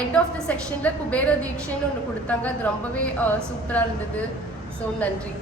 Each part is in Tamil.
எண்ட் ஆஃப் த செக்ஷனில் குபேர தீட்சைன்னு ஒன்று கொடுத்தாங்க. அது ரொம்பவே சூப்பராக இருந்தது. ஸோ நன்றி.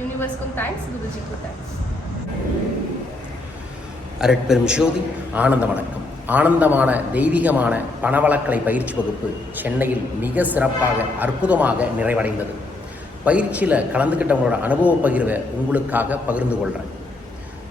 யூனிவர்ஸ்க்கும் தேங்க்ஸ் குருஜிக்கும் தேங்க்ஸ் அருட்பெரும் ஜோதி ஆனந்த வணக்கம். ஆனந்தமான தெய்வீகமான பணவளக்கலை பயிற்சி வகுப்பு சென்னையில் மிக சிறப்பாக அற்புதமாக நிறைவடைந்தது. பயிற்சியில் கலந்துக்கிட்டவங்களோட அனுபவ பகிர்வை உங்களுக்காக பகிர்ந்து கொள்கிறேன்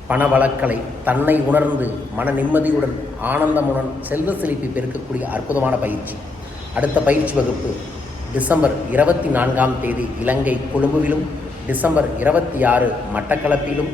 பணவளக்கலை தன்னை உணர்ந்து மன நிம்மதியுடன் ஆனந்தமுடன் செல்வ செழிப்பை பெருக்கக்கூடிய அற்புதமான பயிற்சி. அடுத்த பயிற்சி வகுப்பு டிசம்பர் இருபத்தி நான்காம் தேதி இலங்கை கொழும்புவிலும் டிசம்பர் இருபத்தி ஆறு மட்டக்களப்பிலும்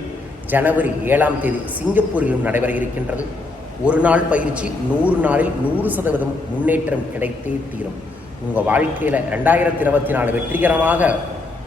ஜனவரி ஏழாம் தேதி சிங்கப்பூரிலும் நடைபெற இருக்கின்றது. ஒரு நாள் பயிற்சி நூறு நாளில் நூறு சதவீதம் முன்னேற்றம் கிடைத்தே தீரும். உங்கள் வாழ்க்கையில் ரெண்டாயிரத்தி இருபத்தி நாலு வெற்றிகரமாக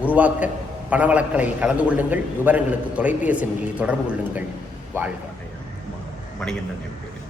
உருவாக்க பணவளக்கலை கலந்து கொள்ளுங்கள் விவரங்களுக்கு தொலைபேசி எண்களில் தொடர்பு கொள்ளுங்கள். வாழ்க. ம- மணிகண்டன் என் பேர்.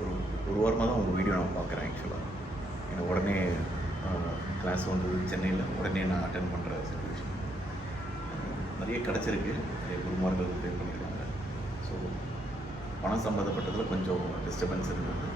ஒரு ஒரு வாரமாக தான் உங்கள் வீடியோ நான் பார்க்குறேன் ஆக்சுவலாக எனக்கு உடனே கிளாஸ் வந்தது சென்னையில் உடனே நான் அட்டன் பண்ணுற சுச்சுவேஷன் நிறைய கிடச்சிருக்கு. நிறைய குருமார்கள் பே பண்ணியிருக்காங்க ஸோ பணம் சம்மந்தப்பட்டதில் கொஞ்சம் டிஸ்டர்பன்ஸ் இருந்தது.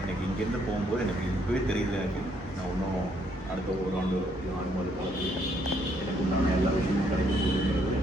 எனக்கு இங்கேருந்து போகும்போது எனக்கு இப்போவே தெரியுது எனக்கு. நான் இன்னும் அடுத்த ஒரு ஆண்டு ஆறு மாதம் போல உண்டான எல்லா விஷயமும் கிடைக்கும் எனக்கு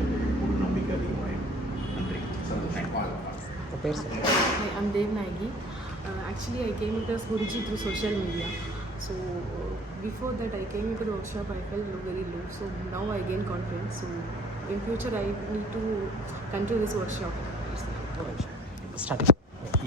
ஒரு நம்பிக்கை அதிகமாகிடும் நன்றி I'm Dev Nagi. Uh, actually, I came across Guruji through social media. So uh, before that, I came into the workshop. I felt very low. So now I gain confidence. So in future, I need to continue this workshop. Start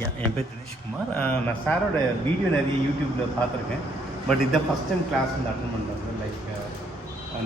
yeah என் பேர் தினேஷ்குமார் நான் சாரோட வீடியோ நிறைய யூடியூப்பில் பார்த்துருக்கேன் பட் இதை ஃபஸ்ட் டைம் கிளாஸ் வந்து அட்டன் பண்ணுறது லைக்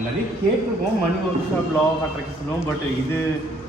நிறைய கேட்டிருக்கோம். Money workshop law of attraction சொல்லுவோம். பட் இது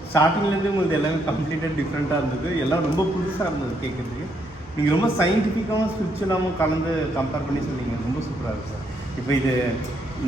ஸ்டார்டிங்லேருந்து உங்களுக்கு எல்லாமே கம்ப்ளீட்டாக டிஃப்ரெண்ட்டாக இருந்தது. எல்லாம் ரொம்ப புதுசாக இருந்தது கேட்குறதுக்கு. நீங்கள் ரொம்ப சயின்டிஃபிக்காகவும் ஸ்பிரிச்சுவலாகவும் கலந்து கம்பேர் பண்ணி சொன்னீங்க. ரொம்ப சூப்பராக இருக்குது சார் இப்போ இது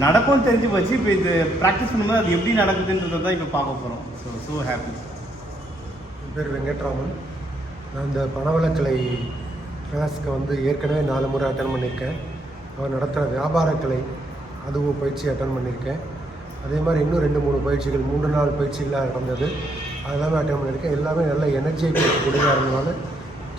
நடக்கும் தெரிஞ்சு போச்சு. இப்போ இது ப்ராக்டிஸ் பண்ணும்போது அது எப்படி நடக்குதுன்றதை தான் இப்போ பார்க்க போகிறோம் ஸோ ஸோ ஹாப்பி என் பேர் வெங்கட்ராமன். நான் இந்த பணவளக்கலை கிளாஸ்க்கு வந்து ஏற்கனவே நாலு முறை அட்டன் பண்ணியிருக்கேன். அவர் நடத்துகிற வியாபாரக்கலை அதுவும் பயிற்சி அட்டன் பண்ணியிருக்கேன். அதே மாதிரி இன்னும் ரெண்டு மூணு பயிற்சிகள் மூன்று நாள் பயிற்சிகளாக நடந்தது. அதெல்லாமே அட்டன் பண்ணியிருக்கேன். எல்லாமே நல்ல எனர்ஜியை கொடுக்கக்கூடியதாக இருந்தனால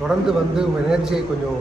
தொடர்ந்து வந்து உங்கள் எனர்ஜியை கொஞ்சம்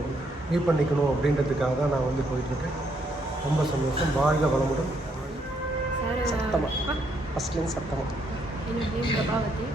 இது பண்ணிக்கணும் அப்படின்றதுக்காக தான் நான் வந்து போயிட்டுருக்கேன். ரொம்ப சந்தோஷம். வாழ்க வளமுடன். சார் சத்தமாக ஃபஸ்ட்லேருந்து சத்தமாக என்னோட நேம் பிரபாவதி.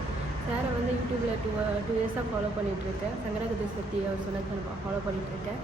சாரை வந்து யூடியூப்பில் டூ டூ இயர்ஸாக ஃபாலோ பண்ணிகிட்ருக்கேன் சங்கரகதி சக்தி அவர் சொன்னது ஃபாலோ பண்ணிகிட்ருக்கேன்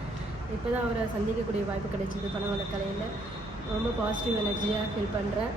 இப்போ தான் அவரை சந்திக்கக்கூடிய வாய்ப்பு கிடைச்சிது. பணவள கலையில் ரொம்ப பாசிட்டிவ் எனர்ஜியாக ஃபீல் பண்ணுறேன்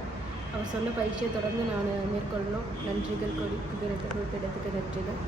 அவர் சொன்ன பயிற்சியை தொடர்ந்து நான் மேற்கொள்ளணும். நன்றிகள். குறிப்பிடத்துக்கு நன்றிகள்.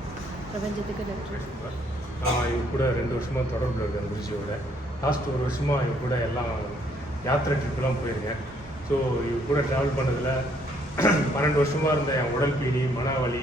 பிரபஞ்சத்துக்கு நன்றி. நான் இவங்க கூட ரெண்டு வருஷமாக தொடர்பில் இருக்கேன் குருஜியோட. லாஸ்ட் ஒரு வருஷமாக இவங்க கூட எல்லாம் யாத்திரை ட்ரிப்லாம் போயிருக்கேன். ஸோ இவங்க கூட ட்ராவல் பண்ணதில் பன்னெண்டு வருஷமாக இருந்த என் உடல் பீடி மனவலி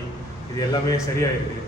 இது எல்லாமே சரியாயிருக்கு.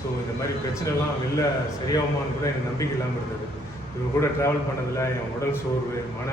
ஸோ இந்த மாதிரி பிரச்சனைலாம் வெளில சரியாகுமான்னு கூட எனக்கு நம்பிக்கை இல்லாமல் இருந்தது. இவங்க கூட ட்ராவல் பண்ணதில் என் உடல் சோர்வு மன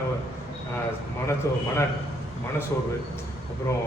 மனசோ மன மனசோர்வு அப்புறம்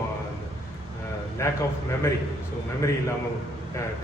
lack of memory so memory இல்லாமல்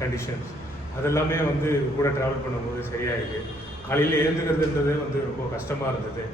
கண்டிஷன்ஸ் அதெல்லாமே வந்து கூட ட்ராவல் பண்ணும்போது சரியாயிருக்கு காலையில் எழுந்துக்கிறதுன்றதே வந்து ரொம்ப கஷ்டமாக இருந்தது.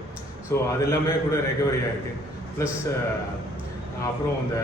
ஸோ அது எல்லாமே கூட ரெக்கவரி இருக்குது ப்ளஸ் அப்புறம் இந்த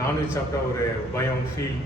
நான்வெஜ் சாப்பிட்டா ஒரு பயம் ஃபீல்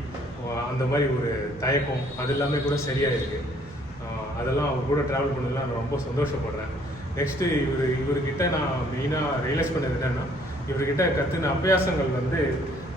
அந்த மாதிரி ஒரு தயக்கம் அது எல்லாமே கூட சரியாயிருக்கு. இருக்குது அதெல்லாம் அவர் கூட ட்ராவல் பண்ணதெல்லாம் நான் ரொம்ப சந்தோஷப்படுறேன். நெக்ஸ்ட்டு இவர் இவர்கிட்ட நான் மெயினாக ரியலைஸ் பண்ணது என்னென்னா இவர்கிட்ட கற்றுன அபியாசங்கள் வந்து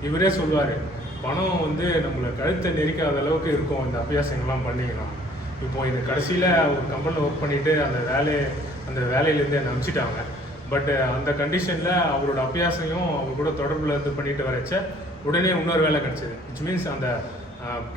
இவரே சொல்லுவார். பணம் வந்து நம்மளை கழுத்தை நெரிக்காத அளவுக்கு இருக்கும் அந்த அபியாசங்கள்லாம் பண்ணிங்கன்னா. இப்போ இது கடைசியில் ஒரு கம்பெனியில் ஒர்க் பண்ணிவிட்டு அந்த வேலையை அந்த வேலையிலேருந்து என்னை அனுப்பிச்சிட்டாங்க. பட் அந்த கண்டிஷனில் அவரோட அபியாசையும் அவர் கூட தொடர்பில் இருந்து பண்ணிட்டு வரைச்ச உடனே இன்னொரு வேலை கிடச்சிது. இட்ஸ் மீன்ஸ் அந்த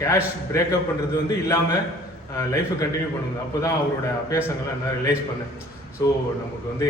கேஷ் பிரேக்கப் பண்ணுறது வந்து இல்லாமல் லைஃப்பை கண்டினியூ பண்ணுங்க அப்போ தான் அவரோட அபியாசங்களை நான் ரிலைஸ் பண்ணேன். ஸோ நமக்கு வந்து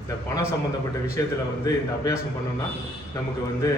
இந்த பணம் சம்மந்தப்பட்ட விஷயத்தில் வந்து இந்த அபியாசம் பண்ணோம்னா நமக்கு வந்து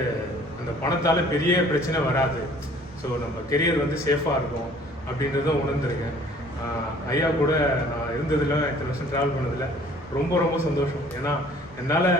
அந்த பணத்தால் பெரிய பிரச்சனை வராது. ஸோ நம்ம கெரியர் வந்து சேஃபாக இருக்கும் அப்படின்றதும் உணர்ந்துருக்கேன். ஐயா கூட நான் இருந்ததில் இத்தனை வருஷம் ட்ராவல் பண்ணதில் ரொம்ப ரொம்ப சந்தோஷம். ஏன்னா என்னால்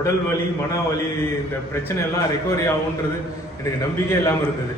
உடல் வலி மன வலி இந்த பிரச்சனை எல்லாம் ரெக்கவரி ஆகுன்றது எனக்கு நம்பிக்கை இல்லாமல் இருந்தது.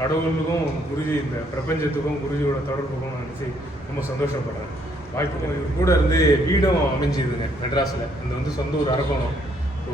கடவுளுக்கும் குருஜி இந்த பிரபஞ்சத்துக்கும் குருஜியோட தொடர்புக்கும் நான் நினச்சி ரொம்ப சந்தோஷப்படுறேன். வாய்ப்பு இவர் கூட இருந்து வீடும் அமைஞ்சுதுங்க மெட்ராஸில். அந்த வந்து சொந்த ஊர் அரக்கோணம். ஸோ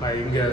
நான் இங்கே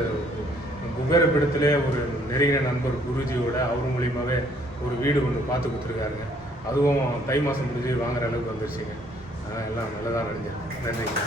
குபேரப்பீடத்திலே ஒரு நெருங்கின நண்பர் குருஜியோட அவர் மூலியமாகவே ஒரு வீடு ஒன்று பார்த்து கொடுத்துருக்காருங்க. அதுவும் தை மாதம் முடிஞ்சு வாங்குற அளவுக்கு வந்துருச்சுங்க. அதெல்லாம் எல்லாம் நல்லதாக நினைஞ்சேன் நன்றிங்க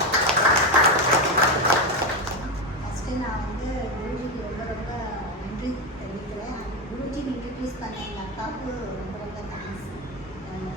ஃபஸ்ட்டு நான் வந்து குருஜிக்கு ரொம்ப ரொம்ப நன்றி தெரிவிக்கிறேன் குருஜிக்கு இன்ட்ரடியூஸ் பண்ண எங்கள் அக்காவுக்கு ரொம்ப ரொம்ப தேங்க்ஸ்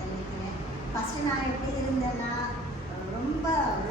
தெரிவிக்கிறேன் ஃபஸ்ட்டு நான் எப்படி இருந்தேன்னா ரொம்ப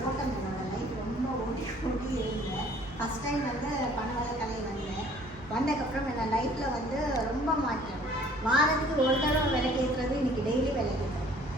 ஓட்டம் என்னோட லைஃப் ரொம்ப ஓட்டி ஓட்டி இருந்தேன் ஃபஸ்ட் டைம் வந்து பணவள கலை வந்தேன் வந்ததுக்கப்புறம் என் லைஃப்பில் வந்து ரொம்ப மாற்றம் வாரத்துக்கு ஒரு தடவை விளக்கு ஏற்றுறது இன்னைக்கு டெய்லி விளக்கு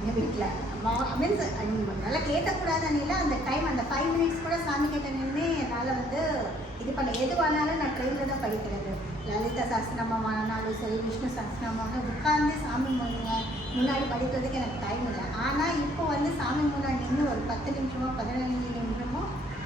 எங்கள் வீட்டில் மீன்ஸ் நல்லா ஏற்றக்கூடாதுன்னு இல்லை அந்த டைம் அந்த ஃபைவ் மினிட்ஸ் கூட சாமி கிட்ட நின்று என்னால் வந்து இது பண்ண எதுவானாலும் நான் ட்ரெயினில் தான் படிக்கிறது. லலிதா சஸ்திரமானாலும் சரி விஷ்ணு சஸ்திரமான உட்கார்ந்து சாமி முன்னாடி படிக்கிறதுக்கு எனக்கு டைம் இல்லை. ஆனால் இப்போ வந்து சாமி முன்னாடி நின்று ஒரு பத்து நிமிஷமோ பதினஞ்சு நிமிஷமோ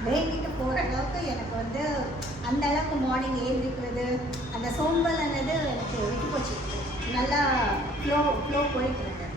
வேண்டிட்டு போகிற அளவுக்கு எனக்கு வந்து அந்த அளவுக்கு மார்னிங் ஏந்திரிக்கிறது அந்த சோம்பல் சோம்பல்ன்றது எனக்கு விட்டு போச்சு. நல்லா ஃப்ளோ ஃப்ளோ போயிட்டுருக்கு.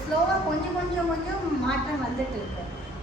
ஸ்லோவாக கொஞ்சம் கொஞ்சம் கொஞ்சம் மாற்றம் வந்துட்டு இருக்கு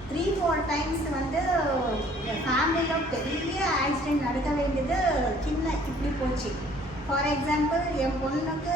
த்ரீ ஃபோர் டைம்ஸ் வந்து ஃபேமிலியில் பெரிய ஆக்சிடென்ட் நடக்க வேண்டியது சின்ன இப்படி போச்சு. ஃபார் எக்ஸாம்பிள் என் பொண்ணுக்கு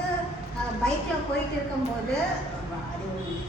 பைக்கில் போயிட்டு இருக்கும்போது அது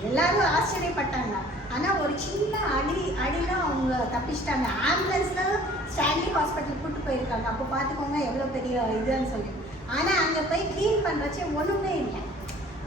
எல்லாரும் ஆச்சரியப்பட்டாங்க. ஆனால் ஒரு சின்ன அடி அடியில் அவங்க தப்பிச்சிட்டாங்க. ஆம்புலன்ஸில் ஸ்டான்லி ஹாஸ்பிட்டல் கூட்டு போயிருக்காங்க. அப்போ பார்த்துக்கோங்க எவ்வளோ பெரிய இதுன்னு சொல்லி. ஆனால் அங்கே போய் க்ளீன் பண்ணுறச்சு ஒன்றுமே இல்லை.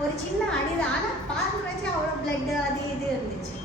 ஒரு சின்ன அடிதான். ஆனால் பார்க்குறச்சு அவ்வளோ பிளட்டு அது இது இருந்துச்சு.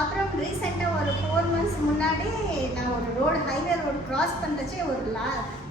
அப்புறம் ரீசெண்டாக ஒரு ஃபோர் மந்த்ஸ் முன்னாடி நான் ஒரு ரோடு ஹைவே ரோடு கிராஸ் பண்ணுறச்சே ஒரு லா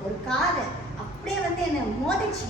ஒரு காரு அப்படியே வந்து என்னை மோதிச்சு.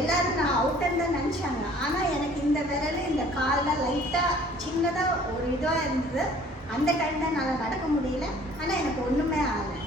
எல்லாரும் நான் அவுட்டன் தான் நினச்சாங்க. ஆனால் எனக்கு இந்த விரல் இந்த காலில் லைட்டாக சின்னதாக ஒரு இதாக இருந்தது. அந்த டைம் தான் என்னால் நடக்க முடியல. ஆனால் எனக்கு ஒன்றுமே ஆகலை.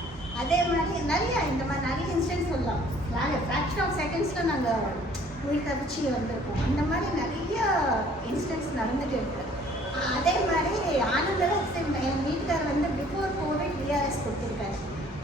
அதே மாதிரி நிறையா இந்த மாதிரி நிறைய இன்சிடென்ட் சொல்லலாம். ஃப்ராக்ஷன் ஆஃப் செகண்ட்ஸில் நாங்கள் உயிர் தப்பிச்சு வந்திருக்கோம் அந்த மாதிரி நிறைய இன்சிடென்ட்ஸ் நடந்துகிட்டு இருக்கு. அதே மாதிரி ஆனந்த ரகசியம் என் வீட்டுக்கார் வந்து பிஃபோர் கோவிட் விஆர்எஸ் கொடுத்துருக்காரு.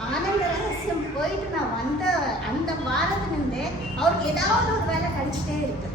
ஆனந்த ரகசியம் போயிட்டு நான் வந்த அந்த வாரத்துலேருந்தே அவருக்கு ஏதாவது ஒரு வேலை கிடைச்சிட்டே இருக்கு.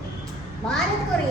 வாரத்துக்கு ஒரு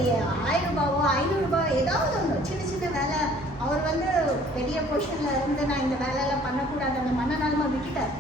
ஆயிரம் ரூபாவோ ஐநூறுரூபாவோ ஏதாவது ஒன்று சின்ன சின்ன வேலை. அவர் வந்து பெரிய பொசிஷனில் இருந்து நான் இந்த வேலையெல்லாம் பண்ணக்கூடாது அந்த மனநலமை விட்டுட்டார்.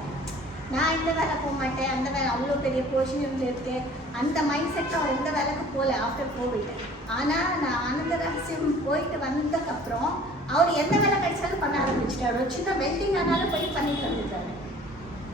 நான் இந்த வேலை போக மாட்டேன் அந்த வேலை அவ்வளோ பெரிய பொசிஷன் இருக்கு. அந்த மைண்ட் செட்டில் அவர் எந்த வேலைக்கு போகல ஆஃப்டர் கோவிட் ஆனால் நான் ஆனந்த ரகசியம் போயிட்டு வந்ததுக்கப்புறம் அவர் எந்த வேலை கிடைச்சாலும் பண்ண ஆரம்பிச்சிட்டாரு. ஒரு சின்ன வெல்டிங் ஆனாலும் போய் பண்ணிட்டு வந்துட்டாரு.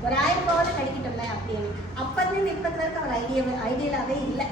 ஒரு ஆயிரம் ரூபாவது கிடைக்கட்டும்ல அப்படின்னு. அப்போருந்து இப்போ வரைக்கும் அவர் ஐடியா ஐடியலாகவே இல்லை.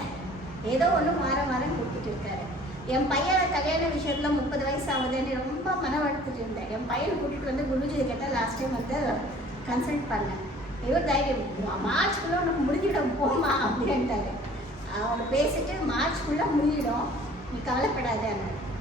ஏதோ ஒன்று மாற மாற கொடுத்துட்டு இருக்காரு. என் பையன் கல்யாண விஷயத்துல முப்பது வயசு ஆகுதுன்னு ரொம்ப மன வளர்த்துட்டு இருந்தேன். என் பையனை கூட்டிகிட்டு வந்து குருஜி கிட்ட லாஸ்ட் டைம் வந்து கன்சல்ட் பண்ணேன். இவர் தைரியம் மார்ச்குள்ளே உனக்கு முடிஞ்சிடும் போமா அப்படின்ட்டாரு. அவங்க பேசிட்டு மார்ச்குள்ளே முடிஞ்சிடும். நீ கவலைப்படாத.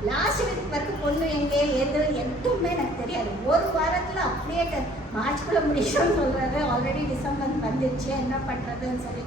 லாஸ்ட் வீக் வரைக்கும் பொண்ணு எங்கே எது எதுவுமே எனக்கு தெரியாது. ஒரு வாரத்தில் அப்படியே க- மார்ச்குள்ளே முடிச்சோன்னு சொல்கிறாரு ஆல்ரெடி டிசம்பர் வந்துடுச்சு என்ன பண்ணுறதுன்னு சொல்லி.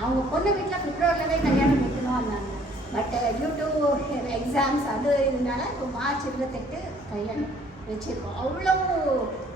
அவங்க பொண்ணு வீட்டில் பிப்ரவரிலவே கல்யாணம் வைக்கணும்னாங்க பட் டியூ டு எக்ஸாம்ஸ் அது இதனால இப்போ மார்ச் இருபத்தெட்டு கல்யாணம் வச்சுருக்கோம். அவ்வளோ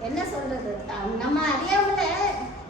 என்ன சொல்கிறது நம்ம அறியாமல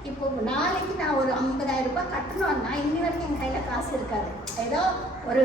இப்போ நாளைக்கு நான் ஒரு 50000 ரூபாய் கட்டணும்னா இன்னி வரைக்கும் என் கையில் காசு இருக்காது. ஏதோ ஒரு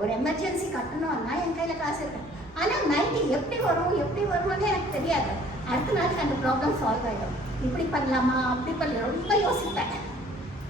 ஒரு எமர்ஜென்சி கட்டணும்னா என் கையில் காசு இருக்காது ஆனால் நைட்டு எப்படி வரும் எப்படி வரும்னு எனக்கு தெரியாது. அடுத்த நாளைக்கு அந்த ப்ராப்ளம் சால்வ் ஆகிடும் இப்படி பண்ணலாமா அப்படி பண்ணலாம் ரொம்ப யோசிப்பேன்.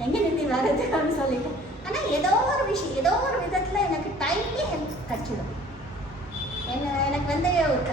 எங்கே நின்று அப்படின்னு சொல்லிட்டு. ஆனால் ஏதோ ஒரு விஷயம் ஏதோ ஒரு விதத்தில் எனக்கு டைம்லி ஹெல்ப் கிடச்சிடும் என்ன எனக்கு வந்து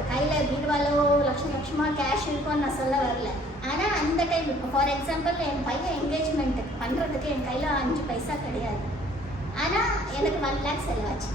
கையில் பீர்வாலோ லட்சம் லட்சமாக கேஷ் இருக்கும்னு நான் சொல்ல வரல. ஆனால் அந்த டைம் இப்போ ஃபார் எக்ஸாம்பிள் என் பையன் என்கேஜ்மெண்ட் பண்ணுறதுக்கு என் கையில் அஞ்சு பைசா கிடையாது. ஆனால் எனக்கு ஒன் லேக் செலவாச்சு.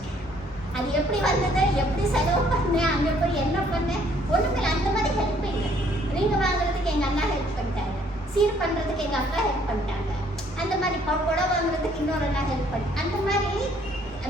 அது எப்படி வந்தது? எப்படி செலவு பண்ணேன்? அங்கே போய் என்ன பண்ணேன்? ஒன்றுமே அந்த மாதிரி ஹெல்ப் இல்லை. ரிங் வாங்குறதுக்கு எங்கள் அண்ணா ஹெல்ப் பண்ணிட்டாங்க. சீர் பண்ணுறதுக்கு எங்கள் அக்கா ஹெல்ப் பண்ணிட்டாங்க. அந்த மாதிரி ப- புடவை வாங்குறதுக்கு இன்னொரு அண்ணா ஹெல்ப் பண்ணி அந்த மாதிரி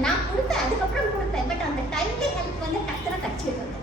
நான் கொடுப்பேன் அதுக்கப்புறம் கொடுப்பேன் பட் அந்த டைம்லி ஹெல்ப் வந்து டக்குனு வந்து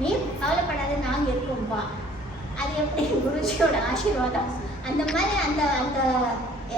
நீ கவலைப்படாத நாங்கள் இருக்கோம்ப்பா அது எப்படி? குருஜியோட ஆசீர்வாதம். அந்த மாதிரி அந்த அந்த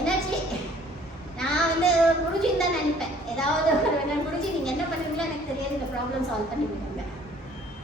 எனர்ஜி நான் வந்து குருஜின்னு தான் நினைப்பேன். ஏதாவது ஒரு வேணும் குருஜி நீங்கள் என்ன பண்ணுவீங்களோ எனக்கு தெரியாது இந்த ப்ராப்ளம் சால்வ் பண்ணி விடுங்க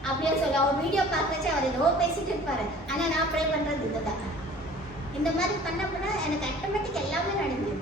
அப்படின்னு சொல்லி அவர் வீடியோ பார்க்கறச்சே அவர் ஏதோ பேசிட்டு இருப்பாரு. ஆனால் நான் ப்ரே பண்ணுறது இதுதான். இந்த மாதிரி பண்ண பண்ண எனக்கு ஆட்டோமேட்டிக் எல்லாமே நடந்துருக்கு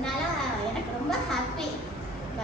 அதனால எனக்கு ரொம்ப ஹாப்பி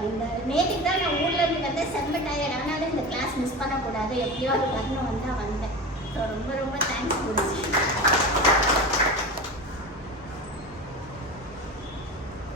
இந்த நேற்றுக்கு தான் நான் ஊர்ல இருந்து வந்தேன் செம்ம டயர்ட் ஆனாலும் இந்த கிளாஸ் மிஸ் பண்ணக்கூடாது. எப்படியோ அது வரணும் வந்தால் வந்தேன். ஸோ ரொம்ப ரொம்ப தேங்க்ஸ் குருஜி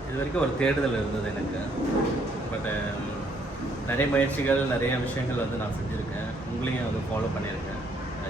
இது வரைக்கும் ஒரு தேடுதல் இருந்தது எனக்கு. பட் um, நிறைய முயற்சிகள் நிறைய விஷயங்கள் வந்து நான் செஞ்சுருக்கேன். உங்களையும் வந்து ஃபாலோ பண்ணியிருக்கேன்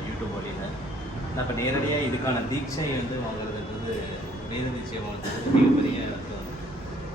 யூடியூப் வழியில். நான் இப்போ நேரடியாக இதுக்கான தீட்சை வந்து வாங்குறதுன்றது வேத தீட்சை வாங்குறது மிகப்பெரிய எனக்கு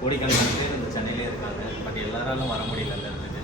கோடிக்கணக்கான பேர் இந்த சென்னையிலே இருக்காங்க. பட் எல்லாராலும் வர முடியல அந்த இடத்துக்கு.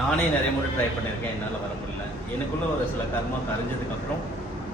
நானே நிறைய முறை ட்ரை பண்ணியிருக்கேன். என்னால் வர முடியல. எனக்குள்ள ஒரு சில கர்மா கரைஞ்சதுக்கப்புறம்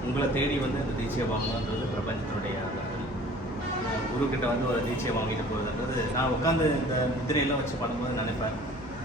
உங்களை தேடி வந்து இந்த தீட்சையை வாங்கணுன்றது பிரபஞ்சத்தினுடைய குருக்கிட்ட வந்து ஒரு தீட்சையை வாங்கிட்டு போகிறதுன்றது நான் உட்காந்து இந்த முத்திரையெல்லாம் வச்சு பண்ணும்போது நினைப்பேன்.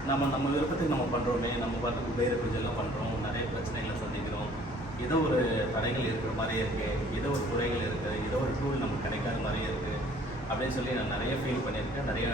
நம்ம நம்ம விருப்பத்துக்கு நம்ம பண்ணுறோமே நம்ம பார்த்து குபேர பூஜைலாம் பண்ணுறோம் நிறைய பிரச்சனைகளை சந்திக்கிறோம். ஏதோ ஒரு தடைகள் இருக்கிற மாதிரியே இருக்குது ஏதோ ஒரு குறைகள் இருக்குது ஏதோ ஒரு டூல் நமக்கு கிடைக்காத மாதிரியே இருக்குது அப்படின்னு சொல்லி நான் நிறைய ஃபீல் பண்ணியிருக்கேன் நிறைய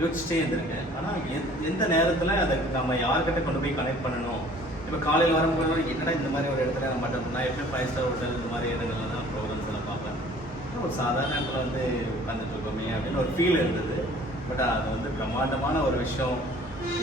யோசிச்சிட்டே இருந்திருக்கேன். ஆனால் எந்த நேரத்தில் அதை நம்ம யார்கிட்ட கொண்டு போய் கனெக்ட் பண்ணணும்? இப்போ காலையில் வரும்போது என்னடா இந்த மாதிரி ஒரு இடத்துல நம்ம மட்டும் நான் எப்பயும் ஃபைவ் ஸ்டார் ஹோட்டல் இந்த மாதிரி இடங்கள்ல தான் ப்ரோக்ராம்ஸ் எல்லாம் பார்ப்பேன். ஒரு சாதாரண இடத்துல வந்து உட்காந்துட்டு இருக்கோமே அப்படின்னு ஒரு ஃபீல் இருந்தது. பட் அது வந்து பிரம்மாண்டமான ஒரு விஷயம்.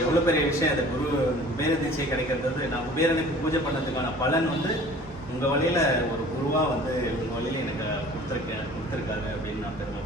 எவ்வளோ பெரிய விஷயம் அந்த குரு குபேர தீட்சை கிடைக்கிறது நான் குபேரனுக்கு பூஜை பண்ணதுக்கான பலன் வந்து உங்கள் வழியில் ஒரு குருவாக வந்து உங்கள் வழியில் எனக்கு கொடுத்துருக்கேன் கொடுத்துருக்காரு அப்படின்னு நான் பெருமை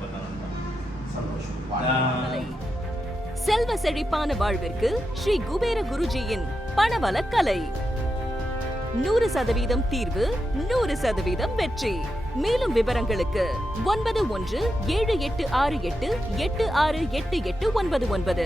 செல்வ செழிப்பான வாழ்விற்கு ஸ்ரீ குபேர குருஜியின் பணவல கலை நூறு சதவீதம் தீர்வு நூறு சதவீதம் வெற்றி. மேலும் விவரங்களுக்கு ஒன்பது ஒன்று ஏழு எட்டு ஆறு எட்டு எட்டு ஆறு எட்டு எட்டு ஒன்பது ஒன்பது.